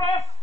press